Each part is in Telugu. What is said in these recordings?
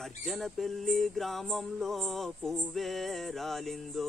గర్జనపెల్లి గ్రామంలో పువ్వే రాలిందో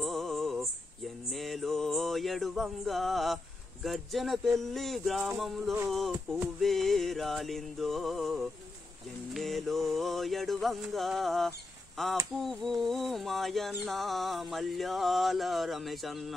ఎన్నేలో ఎడువంగా గర్జనపెల్లి గ్రామంలో పువ్వే రాలిందో ఎన్నేలో ఎడువంగా ఆ పువ్వు మాయన్న మల్యాల రమేశన్న.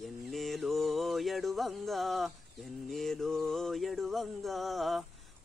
ఎన్నేలో ఎడువంగా ఎన్నేలో ఎడువంగా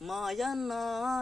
మాయన్న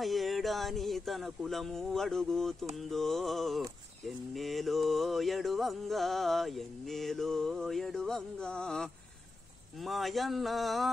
ఏడాని తన కులము అడుగుతుందో ఎన్నేలో ఎడువంగా ఎన్నేలో ఎడువంగా. మాయన్న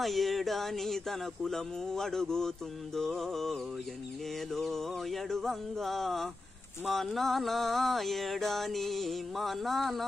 ఏడాని తన కులము అడుగుతుందో ఎన్నేలో ఎడువంగా. మా నాన్న ఏడాని మా నాన్న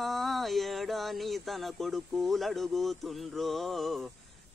ఏడాని తన కొడుకులు అడుగుతుండ్రో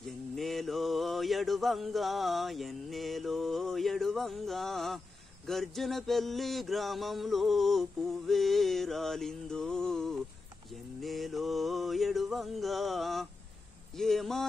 ఎన్నేలో ఎడువంగా ఎన్నేలో ఎడువంగా గర్జన పెళ్ళి గ్రామంలో పువ్వే రాలిందో. ఎన్నేలో ఎడువంగా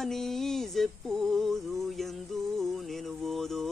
నీ చెప్పుదు ఎందు నేను ఓదో.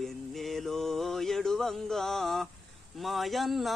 ఎన్నేలో ఎడువంగా మాయన్న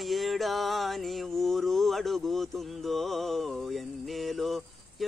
ఏడాని ఊరు అడుగుతుందో.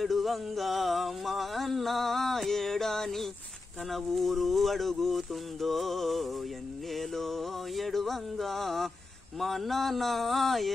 ఎడువంగా మా అన్న ఏడాని తన ఊరు అడుగుతుందో ఎన్నేలో ఎడువంగా మా నాన్న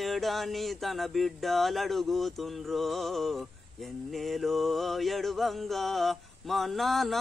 ఏడాని తన బిడ్డలు అడుగుతుండ్రో ఎన్నేలో ఎడువంగా మా నాన్న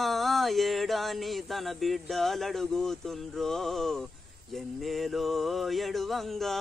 ఏడాని తన బిడ్డలు అడుగుతుండ్రో ఎన్నేలో ఎడువంగా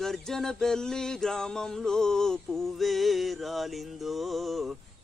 గర్జన పెళ్ళి గ్రామంలో పువ్వే రాలిందో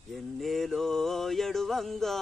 ఎన్నేలో ఎడువంగా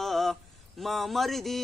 మా మరిది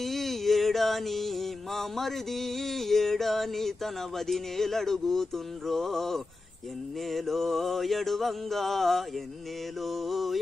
ఏడాని మా మరిది ఏడాని తన వదినేలడుగుతుండ్రో ఎన్నేలో ఎడువంగా ఎన్నేలో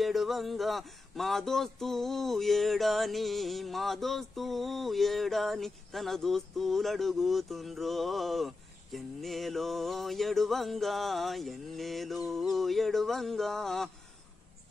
ఎడువంగా మా దోస్తు ఏడాని మా దోస్తు ఏడాని తన దోస్తులు అడుగుతుండ్రో ఎన్నేలో ఎడువంగా ఎన్నేలో ఎడువంగా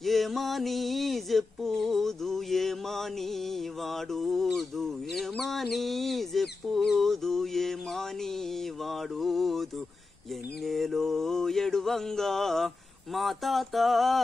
ఏమని చెప్పుదు ఏమని వాడుదు ఏమని చెప్పుదు ఏమని వాడూదు. ఎన్నెలో ఎడువంగా మా తాత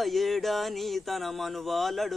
ఏడని తన మనువాలడుగుతుండ్రో.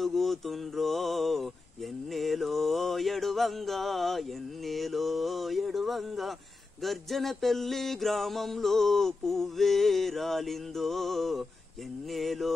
ఎన్నెలో ఎడువంగా ఎన్నెలో ఎడువంగా గర్జన పెళ్ళి గ్రామంలో పువ్వే రాలిందో. ఎన్నేలో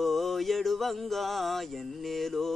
ఎడువంగా ఎన్నేలో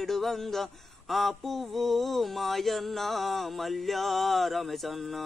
ఎడువంగా ఆ పువ్వు మాయన్న మల్యా రమేశన్న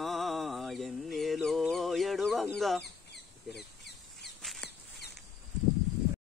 ఎన్నేలో ఎడువంగా